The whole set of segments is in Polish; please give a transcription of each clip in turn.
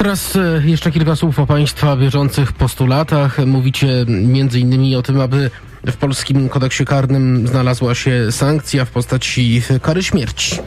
Teraz e, jeszcze kilka słów o Państwa bieżących postulatach. Mówicie między innymi o tym, aby w polskim kodeksie karnym znalazła się sankcja w postaci kary śmierci.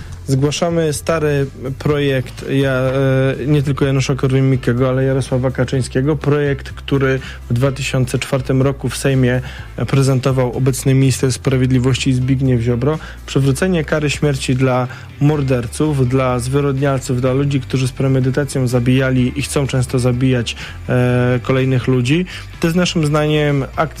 Zgłaszamy stary projekt ja, e, nie tylko Janusza Korwin-Mikkego, ale Jarosława Kaczyńskiego. Projekt, który w 2004 roku w Sejmie prezentował obecny minister sprawiedliwości Zbigniew Ziobro. Przywrócenie kary śmierci dla morderców, dla zwyrodnialców, dla ludzi, którzy z premedytacją zabijali i chcą często zabijać e, kolejnych ludzi. To jest naszym zdaniem akt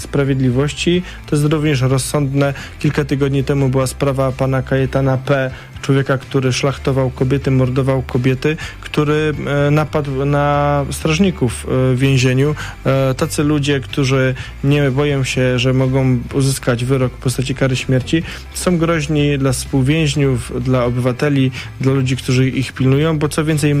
sprawiedliwości. To jest również rozsądne. Kilka tygodni temu była sprawa pana Kajetana P., człowieka, który szlachtował kobiety, mordował kobiety, który e, napadł na strażników e, w więzieniu. E, tacy ludzie, którzy nie boją się, że mogą uzyskać wyrok w postaci kary śmierci, są groźni dla współwięźniów, dla obywateli, dla ludzi, którzy ich pilnują, bo co więcej im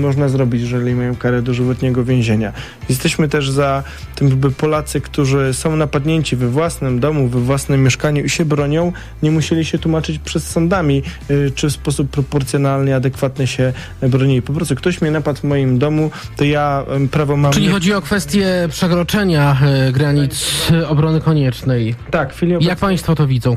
można zrobić, jeżeli mają karę dożywotniego więzienia. Jesteśmy też za tym, by Polacy, którzy są napadnięci we własnym domu, we własnym mieszkaniu i się bronią, nie musieli się tłumaczyć przed sądami, y, czy w sposób proporcjonalny, adekwatny się bronili. Po prostu ktoś mnie napadł w moim domu, to ja prawo mam... Czyli chodzi o kwestię przekroczenia e, granic obrony koniecznej. Tak, w chwili obecnej Jak Państwo to widzą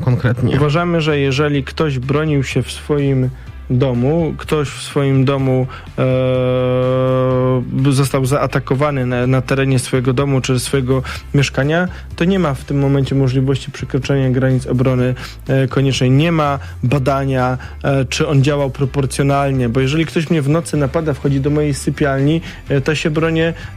konkretnie? Uważamy, że jeżeli ktoś bronił się w swoim domu, ktoś w swoim domu e, został zaatakowany na, na terenie swojego domu czy swojego mieszkania, to nie ma w tym momencie możliwości przekroczenia granic obrony e, koniecznej. Nie ma badania, e, czy on działał proporcjonalnie, bo jeżeli ktoś mnie w nocy napada, wchodzi do mojej sypialni, e, to się bronię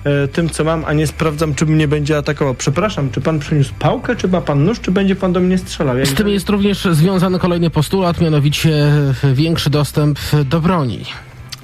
e, tym, co mam, a nie sprawdzam, czy mnie będzie atakował. Przepraszam, czy pan przyniósł pałkę, czy ma pan nóż, czy będzie pan do mnie strzelał? Z tym jest również związany kolejny postulat, mianowicie e, większy dostęp do broni.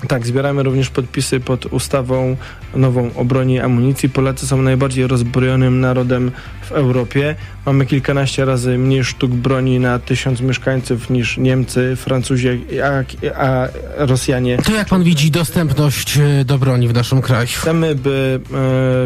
Tak, zbieramy również podpisy pod ustawą nową o broni i amunicji. Polacy są najbardziej rozbrojonym narodem w Europie. Mamy kilkanaście razy mniej sztuk broni na tysiąc mieszkańców niż Niemcy, Francuzi, a, a Rosjanie. To jak Pan widzi dostępność e, do broni w naszym kraju? Chcemy, by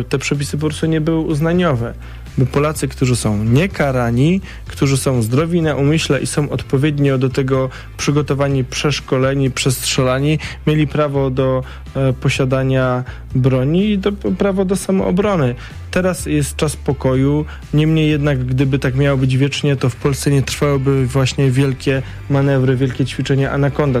e, te przepisy po prostu nie były uznaniowe. By Polacy, którzy są niekarani, którzy są zdrowi na umyśle i są odpowiednio do tego przygotowani, przeszkoleni, przestrzelani, mieli prawo do e, posiadania broni i do, prawo do samoobrony. Teraz jest czas pokoju, niemniej jednak gdyby tak miało być wiecznie, to w Polsce nie trwałyby właśnie wielkie manewry, wielkie ćwiczenia Anaconda.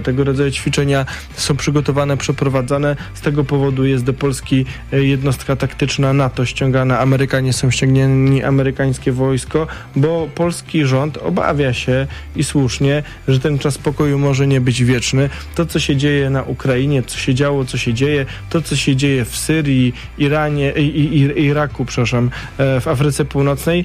Tego rodzaju ćwiczenia są przygotowane, przeprowadzane. Z tego powodu jest do Polski e, jednostka taktyczna NATO ściągana, Amerykanie są ściągnieni, amerykańskie wojsko, bo polski rząd obawia się i słusznie, że ten czas pokoju może nie być wieczny. To, co się dzieje na Ukrainie, co się działo, co się dzieje, to, co się dzieje w Syrii, Iranie, i, i, Iraku, przepraszam, e, w Afryce Północnej,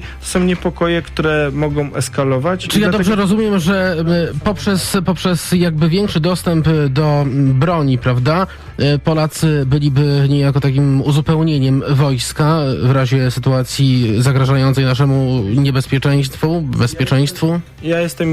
to są niepokoje, które mogą eskalować. Czy ja dlatego- dobrze rozumiem, że e, poprzez, poprzez jakby większy dostęp do mm, broni, prawda, e, Polacy byliby niejako takim uzupełnieniem wojska w razie sytuacji zagrażającej naszemu niebezpieczeństwu, bezpieczeństwu? Ja jestem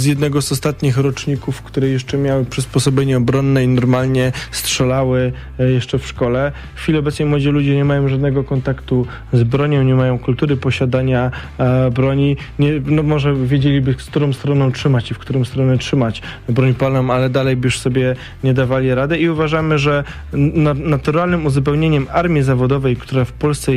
z jednego z ostatnich roczników, które jeszcze miały przysposobienie obronne i normalnie strzelały e, jeszcze w szkole. W chwili obecnej młodzi ludzie nie mają żadnego kontaktu z bronią, nie mają kultury posiadania e, broni. Nie, no może wiedzieliby, z którą stroną trzymać i w którą stronę trzymać broń palną, ale dalej by już sobie nie dawali rady i uważamy, że na, naturalnym uzupełnieniem armii zawodowej, która w Polsce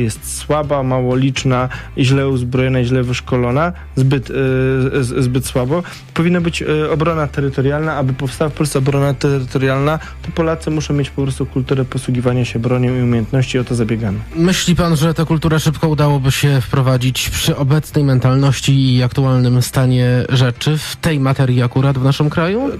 jest słaba, mało liczna i źle uzbrojona i źle wyszkolona, zbyt, e, zbyt słabo, powinna być e, obrona terytorialna. Aby powstała w Polsce obrona terytorialna, to Polacy muszą mieć po prostu kulturę posługiwania się bronią i umiejętności, o to zabiegamy. Myśli pan, że tę kulturę szybko udałoby się wprowadzić przy obecnej mentalności i aktualnym stanie rzeczy w tej materii akurat w naszym kraju?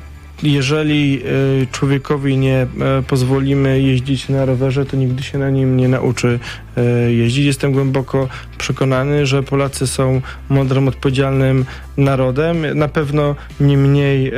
Jeżeli e, człowiekowi nie e, pozwolimy jeździć na rowerze, to nigdy się na nim nie nauczy e, jeździć. Jestem głęboko przekonany, że Polacy są mądrym, odpowiedzialnym narodem. Na pewno nie mniej,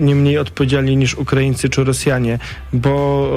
nie mniej odpowiedzialni niż Ukraińcy czy Rosjanie, bo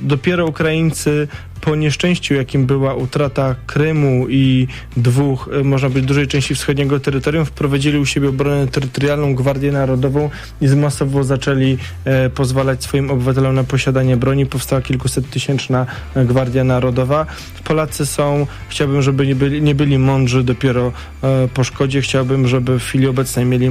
dopiero Ukraińcy po nieszczęściu, jakim była utrata Krymu i dwóch, e, można być dużej części wschodniego terytorium, wprowadzili u siebie obronę terytorialną, Gwardię Narodową i masowo zaczęli e, pozwalać swoim obywatelom na posiadanie broni. Powstała kilkuset tysięczna Gwardia Narodowa. Polacy są, chciałbym, żeby nie byli, nie byli mądrzy dopiero e, po szkodzie. Chciałbym, żeby w chwili obecnej mieli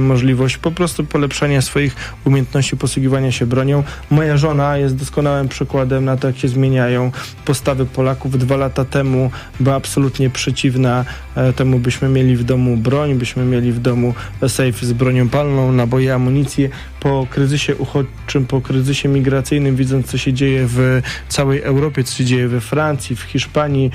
możliwość po prostu polepszania swoich umiejętności posługiwania się bronią. Moja żona jest doskonałym przykładem na to, jak się zmieniają postawy Polaków. Dwa lata temu była absolutnie przeciwna e, temu, byśmy mieli w domu broń, byśmy mieli w domu safe z bronią palną, naboje, amunicję. Po kryzysie uchodźczym, po kryzysie migracyjnym, widząc co się dzieje w całej Europie, co się dzieje we Francji, w Hiszpanii,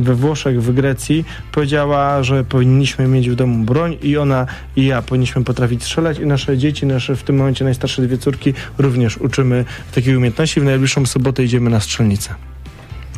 we Włoszech, w Grecji, powiedziała, że powinniśmy mieć w domu broń i ona i ja powinniśmy potrafić strzelać i nasze dzieci, nasze w tym momencie najstarsze dwie córki również uczymy takiej umiejętności. W najbliższą sobotę idziemy na strzelnicę.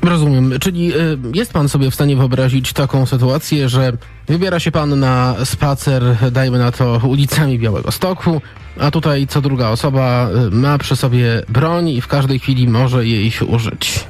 Rozumiem. Czyli y, jest pan sobie w stanie wyobrazić taką sytuację, że wybiera się pan na spacer, dajmy na to, ulicami Białego Stoku, a tutaj co druga osoba y, ma przy sobie broń i w każdej chwili może jej użyć.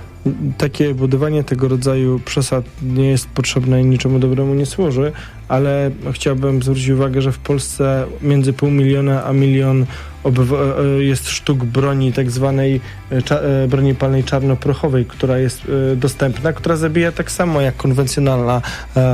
takie budowanie tego rodzaju przesad nie jest potrzebne i niczemu dobremu nie służy, ale chciałbym zwrócić uwagę, że w Polsce między pół miliona a milion e, jest sztuk broni tak zwanej e, e, broni palnej czarnoprochowej, która jest dostępna, która zabija tak samo jak konwencjonalna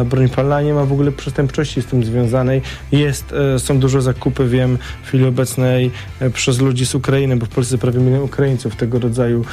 broń palna, nie ma w ogóle przestępczości z tym związanej. Jest, są duże zakupy, wiem, w chwili obecnej przez ludzi z Ukrainy, bo w Polsce prawie milion Ukraińców tego rodzaju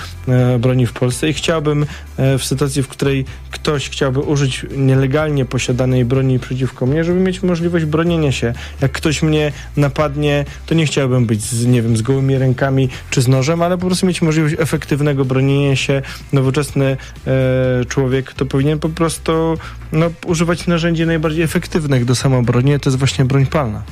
broni w Polsce i chciałbym w sytuacji, w której ktoś chciałby użyć nielegalnie posiadanej broni przeciwko mnie, żeby mieć możliwość bronienia się. Jak ktoś mnie napadnie, to nie chciałbym być z, nie wiem, z gołymi rękami czy z nożem, ale po prostu mieć możliwość efektywnego bronienia się. Nowoczesny e, człowiek to powinien po prostu no, używać narzędzi najbardziej efektywnych do samobroni, a to jest właśnie broń palna.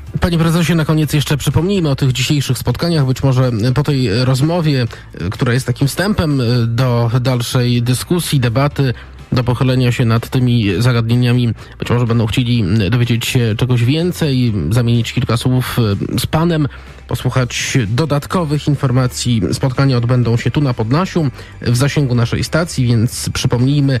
Panie prezesie, na koniec jeszcze przypomnijmy o tych dzisiejszych spotkaniach. Być może po tej rozmowie, y, która jest takim wstępem y, do dalszej dyskusji, debaty, do pochylenia się nad tymi zagadnieniami, być może będą chcieli y, dowiedzieć się czegoś więcej, zamienić kilka słów y, z panem, posłuchać dodatkowych informacji. Spotkania odbędą się tu na Podlasiu, w zasięgu naszej stacji, więc przypomnijmy,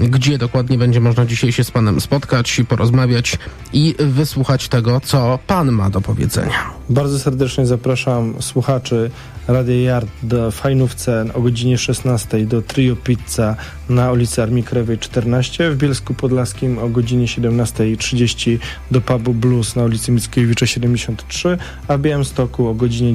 gdzie dokładnie będzie można dzisiaj się z panem spotkać, porozmawiać i wysłuchać tego, co pan ma do powiedzenia. Bardzo serdecznie zapraszam słuchaczy Radia Yard do Fajnówce o godzinie 16 do Trio Pizza na ulicy Armii Krajowej 14, w Bielsku Podlaskim o godzinie 17.30 do pubu Blues na ulicy Mickiewicza 73, a w Białymstoku o godzinie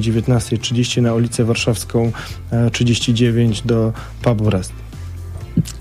19.30 na ulicę Warszawską e, 39 do pubu Rest.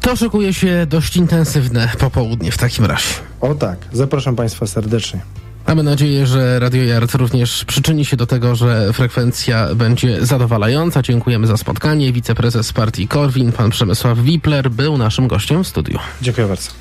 To szykuje się dość intensywne popołudnie w takim razie. O tak, zapraszam Państwa serdecznie. Mamy nadzieję, że Radio Yard również przyczyni się do tego, że frekwencja będzie zadowalająca. Dziękujemy za spotkanie. Wiceprezes partii Korwin, pan Przemysław Wipler, był naszym gościem w studiu. Dziękuję bardzo.